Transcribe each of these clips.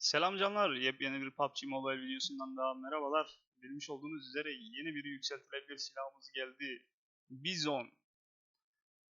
Selam canlar, yepyeni bir PUBG Mobile videosundan daha merhabalar. Bilmiş olduğunuz üzere yeni bir yükseltilebilir silahımız geldi. Bizon.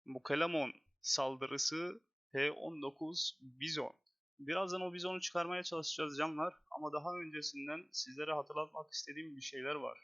Bukelamon saldırısı P19 Bizon. Birazdan o Bizon'u çıkarmaya çalışacağız canlar. Ama daha öncesinden sizlere hatırlatmak istediğim bir şeyler var.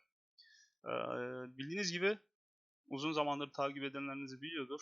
Ee, bildiğiniz gibi uzun zamandır takip edenleriniz biliyordur.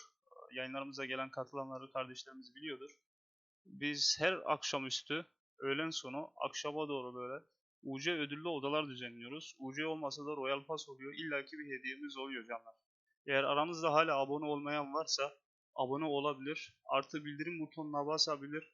Yayınlarımıza gelen katılanları kardeşlerimiz biliyordur. Biz her akşamüstü öğlen sonu akşama doğru böyle UC ödüllü odalar düzenliyoruz. UC olmasa da Royal Pass oluyor. İlla ki bir hediyemiz oluyor canlar. Eğer aranızda hala abone olmayan varsa abone olabilir. Artı bildirim butonuna basabilir.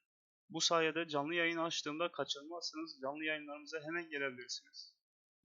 Bu sayede canlı yayın açtığımda kaçırmazsınız. Canlı yayınlarımıza hemen gelebilirsiniz.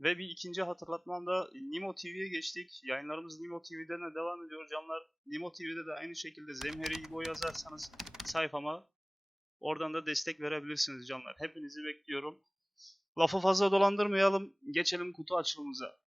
Ve bir ikinci hatırlatmam da Nimo TV'ye geçtik. Yayınlarımız Nimo TV'den de devam ediyor canlar. Nimo TV'de de aynı şekilde Zemheri İbo yazarsanız sayfama Oradan da destek verebilirsiniz canlar. Hepinizi bekliyorum. Lafı fazla dolandırmayalım. Geçelim kutu açılımıza.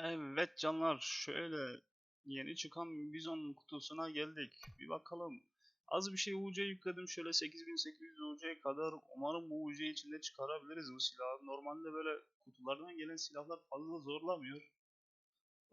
Evet canlar şöyle yeni çıkan Bizon kutusuna geldik. Bir bakalım. Az bir şey UC yükledim. Şöyle 8800 UC kadar. Umarım bu UC içinde çıkarabiliriz bu silahı. Normalde böyle kutulardan gelen silahlar fazla zorlamıyor.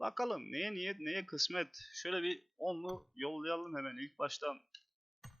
Bakalım neye niyet neye kısmet. Şöyle bir onlu yollayalım hemen ilk baştan.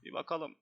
Bir bakalım.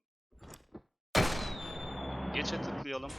Geçe tıklayalım.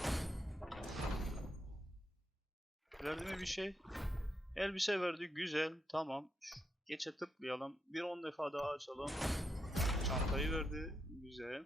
Verdi mi bir şey? Elbise verdi. Güzel. Tamam. Geçe tıklayalım. Bir 10 defa daha açalım. Çantayı verdi. Güzel.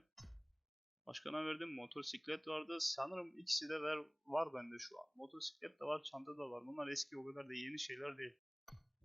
Başka ne verdim? Motosiklet vardı. Sanırım ikisi de ver, var bende şu an. Motosiklet de var, çanta da var. Bunlar eski o kadar da yeni şeyler değil.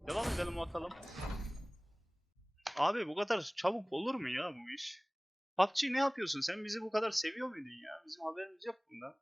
Devam edelim bakalım. Abi bu kadar çabuk olur mu ya bu iş? PUBG ne yapıyorsun? Sen bizi bu kadar seviyor muydun ya? Bizim haberimiz yok bunda.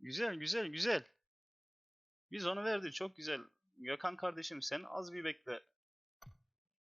Güzel güzel güzel. Biz onu verdi çok güzel. Gökhan kardeşim sen az bir bekle.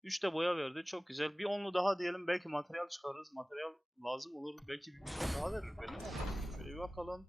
3 de boya verdi çok güzel. Bir onlu daha diyelim belki materyal çıkarırız. Materyal lazım olur. Belki bir şey daha verir. Olur? Şöyle bir bakalım.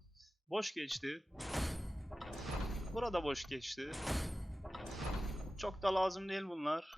Boş geçti. Burada boş geçti. Çok da lazım değil bunlar.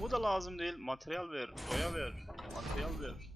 Bu da lazım değil. Materyal ver, boya ver, materyal ver.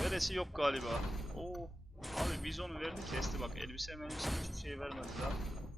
Neresi yok galiba. Oo. Abi biz onu verdi kesti bak. Elbise elbise hiçbir şey vermedi daha.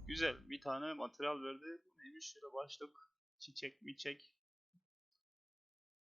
Güzel. Bir tane materyal verdi. Neymiş? Şöyle başlık. Çiçek, miçek.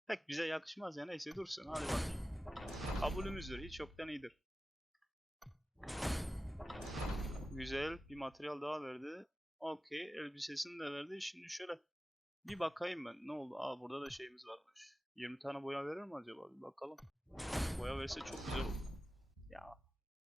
Pek bize yakışmaz ya. Neyse dursun. Hadi bakayım. Kabulümüzdür. Hiç yoktan iyidir. Güzel. Bir materyal daha verdi. Okey. Elbisesini de verdi. Şimdi şöyle bir bakayım ben. Ne oldu? Aa burada da şeyimiz varmış. 20 tane boya verir mi acaba? Bir bakalım. Boya verse çok güzel olur. Ya.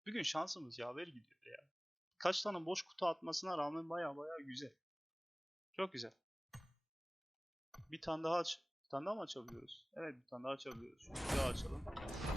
Bugün şansımız yaver gidiyor ya. Kaç tane boş kutu atmasına rağmen baya baya güzel. Çok güzel. Bir tane daha aç. Bir tane daha mı açabiliyoruz? Evet bir tane daha açabiliyoruz. Bir daha açalım.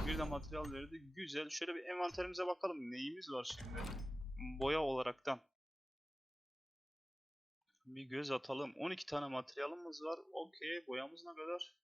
Bir de materyal verdi. Güzel. Şöyle bir envanterimize bakalım. Neyimiz var şimdi? Boya olaraktan. Bir göz atalım. 12 tane materyalımız var. Okey. Boyamız ne kadar?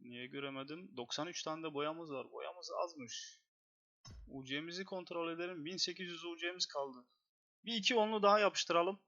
Niye göremedim? 93 tane de boyamız var. Boyamız azmış. UC'mizi kontrol edelim. 1800 UC'miz kaldı. Bir iki onlu daha yapıştıralım.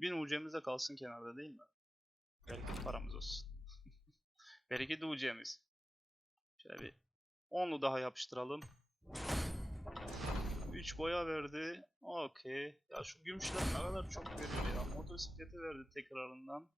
1000 UC'miz de kalsın kenarda değil mi? Bereket paramız olsun. Bereket UC'miz. Şöyle bir onlu daha yapıştıralım. 3 boya verdi. Okey. Ya şu gümüşler ne kadar çok veriyor ya. Motosikleti verdi tekrarından.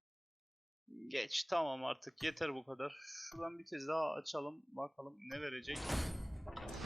Geç tamam artık yeter bu kadar. Şuradan bir kez daha açalım. Bakalım ne verecek.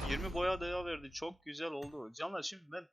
20 boya daha verdi. Çok güzel oldu. Canlar şimdi ben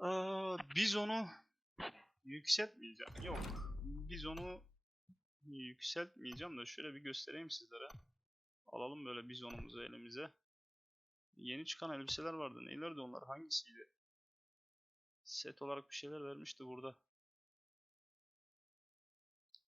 Aa, biz onu yükseltmeyeceğim. Yok. Biz onu yükseltmeyeceğim de şöyle bir göstereyim sizlere. Alalım böyle bizonumuzu elimize. Yeni çıkan elbiseler vardı. Neylerdi onlar? Hangisiydi? Set olarak bir şeyler vermişti burada.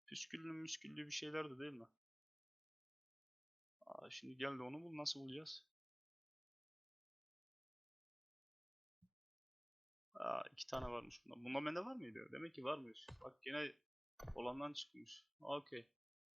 Püsküllü müsküllü bir şeylerdi değil mi? Aa, şimdi geldi onu bul. Nasıl bulacağız? Aa, iki tane varmış bunda. Bunda bende var mıydı? Demek ki varmış. Bak gene olandan çıkmış. Okey.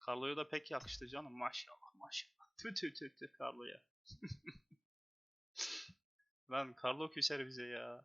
Carlo'ya da pek yakıştı canım. Maşallah maşallah. Tü tü tü tü Carlo'ya. Lan Carlo küser bize ya.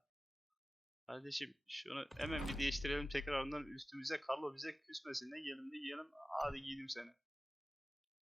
Kardeşim şunu hemen bir değiştirelim tekrardan üstümüze. Carlo bize küsmesin. Ne giyelim ne giyelim. Hadi giydim seni.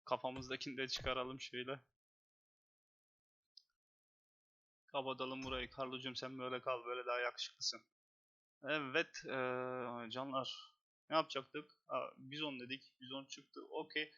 Kafamızdakini de çıkaralım şöyle. Kapatalım burayı. Carlo'cum sen böyle kal. Böyle daha yakışıklısın. Evet eee, canlar. Ne yapacaktık? Ha, Bizon dedik. Bizon çıktı. Okey.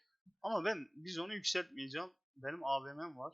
Ama ben Bizon'u yükseltmeyeceğim. Benim AVM'm var.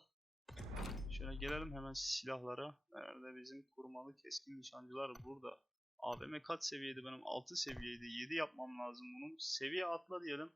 Şöyle gelelim hemen silahlara. Nerede bizim kurmalı keskin nişancılar burada. AVM kaç seviyeydi benim? 6 seviyeydi. 7 yapmam lazım bunun. Seviye atla diyelim.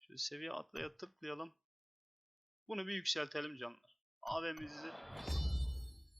Şöyle seviye atlaya tıklayalım. Bunu bir yükseltelim canlar. AVM'mizi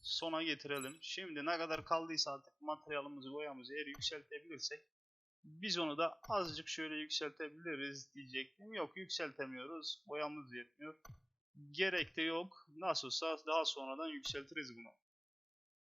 sona getirelim. Şimdi ne kadar kaldıysa artık materyalimizi boyamızı eğer yükseltebilirsek biz onu da azıcık şöyle yükseltebiliriz diyecektim. Yok yükseltemiyoruz. Boyamız yetmiyor. Gerek de yok. Nasıl olsa daha sonradan yükseltiriz bunu.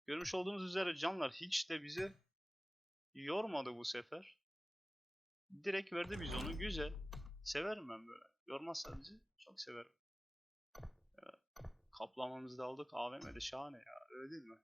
Görmüş olduğunuz üzere canlar hiç de bizi yormadı bu sefer. Direkt verdi biz onu. Güzel. Severim ben böyle. Yormaz sadece. Çok severim. Kaplamamızı da aldık. AVM de şahane ya. Öyle değil mi?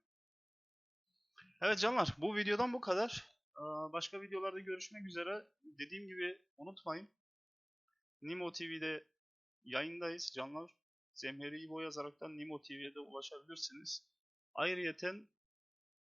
Evet canlar. Bu videodan bu kadar. Ee, Başka videolarda görüşmek üzere. Dediğim gibi unutmayın. Nimo TV'de yayındayız canlar. Zemheri İbo yazaraktan Nimo TV'ye de ulaşabilirsiniz. Ayrıyeten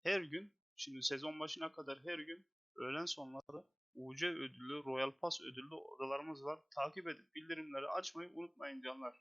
her gün, şimdi sezon başına kadar her gün öğlen sonları UC ödüllü, Royal Pass ödüllü odalarımız var. Takip edip bildirimleri açmayı unutmayın canlar.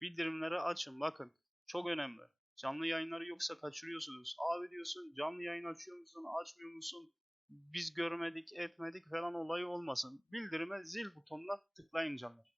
Bildirimleri açın bakın. Çok önemli. Canlı yayınları yoksa kaçırıyorsunuz. Abi diyorsun canlı yayın açıyor musun, açmıyor musun? Biz görmedik, etmedik falan olayı olmasın. Bildirime zil butonuna tıklayın canlar.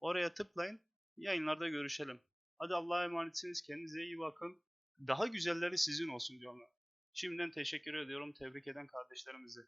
Oraya tıklayın. Yayınlarda görüşelim. Hadi Allah'a emanetsiniz. Kendinize iyi bakın. Daha güzelleri sizin olsun canlar. Şimdiden teşekkür ediyorum tebrik eden kardeşlerimize.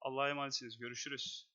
Allah'a emanetsiniz. Görüşürüz.